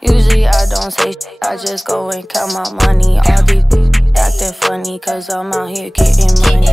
Usually I don't say shit, I just go and count my money. All these acting funny, cause I'm out here getting money.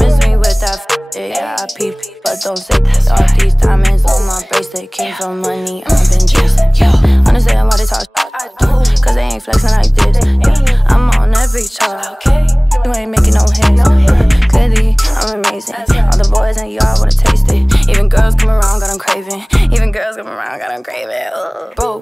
Miss me with that f yeah, I peep, but don't say that. All these diamonds on my bracelet came from money I've been chasing. Yeah. Understand why they talk I do, cause they ain't flexing like this. Yeah. I'm on every chart. You ain't making no hits. Clearly, I'm amazing. All the boys in y'all wanna taste it. Even girls come around, got them craving. Even girls come around, got them craving. Bro,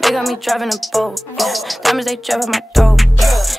they got me driving a boat. Diamonds, they driving my throat.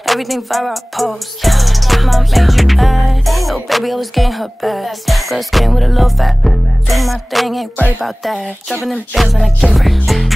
Everything fire, viral post. My Mom made you mad. Oh, baby, I was getting her back. Good skin with a little fat. Do my thing, ain't worried about that. Dropping them bills when I get her.